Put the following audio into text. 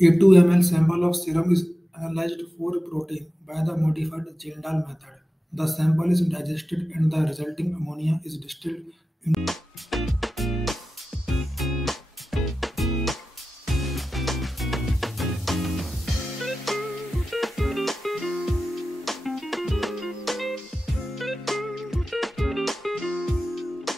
A 2 ml sample of serum is analyzed for protein by the modified Kjeldahl method. The sample is digested and the resulting ammonia is distilled into